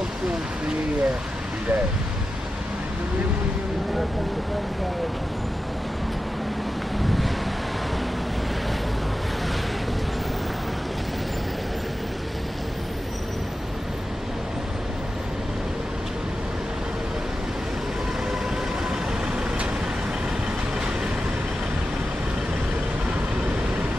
없고.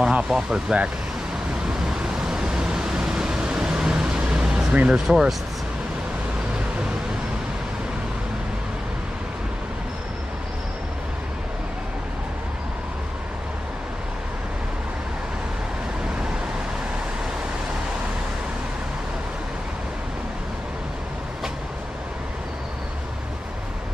On, hop off, but it's back. I mean, there's tourists.